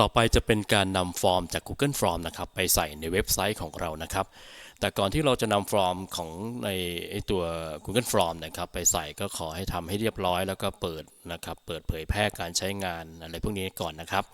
ต่อไปจะเป็นการนำฟอร์มจาก Google Form นะครับไปใส่ในเว็บไซต์ของเรานะครับ แต่ก่อนที่เราจะนำฟอร์มของในตัว Google Form นะครับไปใส่ก็ขอให้ทำให้เรียบร้อย แล้วก็เปิดนะครับเปิดเผยแพร่การใช้งานอะไรพวกนี้ก่อนนะครับ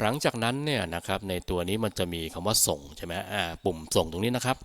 หลังจากนั้นเนี่ยนะครับในตัวนี้มันจะมีคำว่าส่งใช่ไหมอ่าปุ่มส่งตรงนี้นะครับ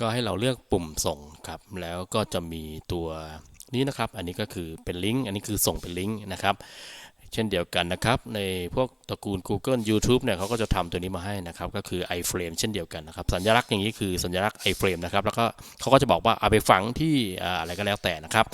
ก็ให้เราเลือกปุ่มส่งครับแล้วก็จะมีตัวนี้นะครับ อันนี้ก็คือเป็นลิงก์ อันนี้คือส่งเป็นลิงก์นะครับ เช่นเดียวกันนะครับ ในพวกตระกูล Google YouTube เนี่ยเขาก็จะทำตัวนี้มาให้นะครับ ก็คือ iframe เช่นเดียวกันนะครับ สัญลักษณ์อย่างนี้คือสัญลักษณ์ iframe นะครับ แล้วก็เขาก็จะบอกว่าเอาไปฝังที่อะไรก็แล้วแต่นะครับ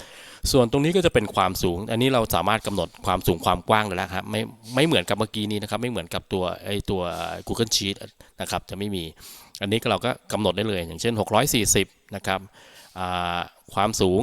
ส่วนตรงนี้ก็จะเป็นความสูง อันนี้เราสามารถกำหนดความสูงความกว้างได้แล้วครับไม่ไม่เหมือนกับเมื่อกี้นี้นะครับ ไม่เหมือนกับตัวไอตัว Google Sheet นะครับจะไม่มี อันนี้เราก็กำหนดได้เลย อย่างเช่น 640 นะครับ ความสูง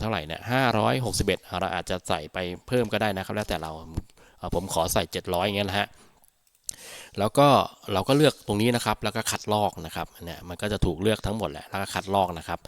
เท่าไหร่เนี่ย561เอ็ดเราอาจจะใส่ไปเพิ่มก็ได้นะครับ แล้วแต่เราผมขอใส่700อย่างเงี้ยนะฮะแล้วก็เราก็เลือกตรงนี้นะครับ แล้วก็คัดลอกนะครับเนี่ยมันก็จะถูกเลือกทั้งหมดแหละแล้วก็คัดลอกนะครับ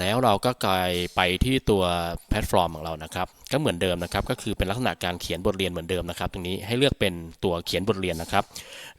แล้วเราก็กลายไปที่ตัวแพลตฟอร์มของเรานะครับ ก็เหมือนเดิมนะครับ ก็คือเป็นลักษณะการเขียนบทเรียนเหมือนเดิมนะครับ ตรงนี้ให้เลือกเป็นตัวเขียนบทเรียนนะครับ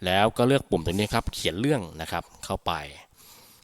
แล้วก็เลือกปุ่มตรงนี้ครับ เขียนเรื่องนะครับเข้าไป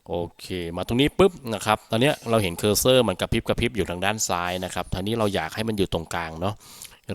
โอเค มาตรงนี้ปุ๊บนะครับ ตอนนี้เราเห็นเคอร์เซอร์มันกระพริบกระพริบอยู่ทางด้านซ้ายนะครับทีนี้เราอยากให้มันอยู่ตรงกลางเนาะ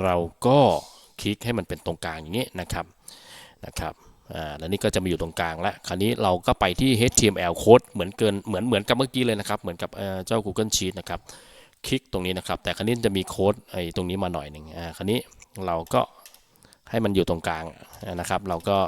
เราก็คลิกให้มันเป็นตรงกลางอย่างนี้นะครับ นะครับ อ่า แล้วนี่ก็จะมาอยู่ตรงกลางแล้ว คราวนี้เราก็ไปที่ HTML code เหมือนเกิน เหมือน เหมือนกับเมื่อกี้เลยนะครับ เหมือนกับเจ้า Google Sheet นะครับ คลิกตรงนี้นะครับ แต่คราวนี้จะมีโค้ดไอ้ตรงนี้มาหน่อยหนึ่งอ่า คราวนี้เราก็ให้มันอยู่ตรงกลางนะครับ เราก็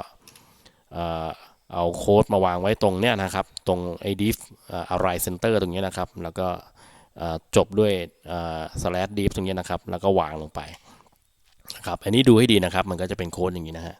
อ่อ เอาโค้ดมาวางไว้ตรงเนี้ยนะครับ ตรงไอ้ div อ่า array center ตรงนี้นะครับ แล้วก็จบด้วย slash div ตรงนี้นะครับ แล้วก็วางลงไปนะครับ อันนี้ดูให้ดีนะครับ มันก็จะเป็นโค้ดอย่างนี้นะฮะ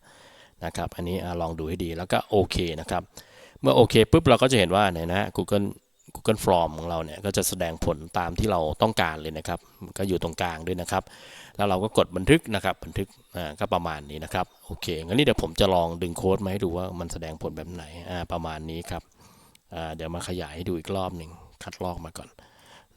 นะครับ อันนี้ลองดูให้ดีแล้วก็โอเคนะครับ เมื่อโอเคปุ๊บเราก็จะเห็นว่าเนี่ยนะ Google Google Form ของเราเนี่ยก็จะแสดงผลตามที่เราต้องการเลยนะครับ ก็อยู่ตรงกลางด้วยนะครับ แล้วเราก็กดบันทึกนะครับบันทึกอ่าก็ประมาณนี้นะครับโอเคงั้นนี่เดี๋ยวผมจะลองดึงโค้ดมาให้ดูว่ามันแสดงผลแบบไหนอ่าประมาณนี้ครับอ่าเดี๋ยวมาขยายให้ดูอีกรอบหนึ่งคัดลอกมาก่อน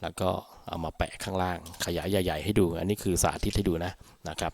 แล้วก็เอามาแปะข้างล่าง ขยายใหญ่ ๆ ให้ดู อันนี้คือสาธิตให้ดูนะนะครับ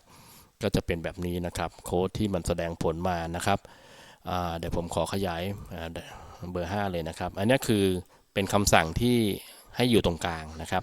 ก็จะเป็นแบบนี้นะครับ โค้ดที่มันแสดงผลมานะครับอ่าเดี๋ยวผมขอขยายอ่าเบอร์ 5 เลยนะครับ อันนี้คือ เป็นคำสั่งที่ให้อยู่ตรงกลางนะครับ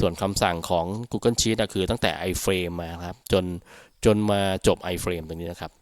ส่วนคำสั่งของ Google Sheet ก็คือตั้งแต่ iframe มาครับจนจนมาจบ iframe ตรงนี้นะครับ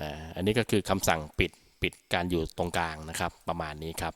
นะอันนี้ก็คือคำสั่งปิดปิดการอยู่ตรงกลางนะครับ ประมาณนี้ครับ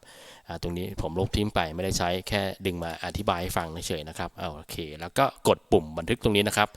ตรงนี้ผมลบทิ้งไปไม่ได้ใช้แค่ดึงมาอธิบายให้ฟังเฉยๆนะครับเอาโอเค แล้วก็กดปุ่มบันทึกตรงนี้นะครับ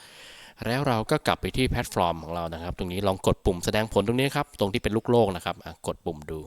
แล้วเราก็กลับไปที่แพลตฟอร์มของเรานะครับ ตรงนี้ลองกดปุ่มแสดงผลตรงนี้ครับ ตรงที่เป็นลูกโลกนะครับกดปุ่มดู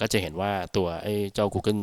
ก็จะเห็นว่าตัวไอ้เจ้า Google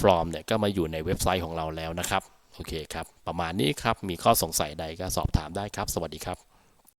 Form เนี่ยก็มาอยู่ในเว็บไซต์ของเราแล้วนะครับ โอเคครับ ประมาณนี้ครับ มีข้อสงสัยใดก็สอบถามได้ครับ สวัสดีครับ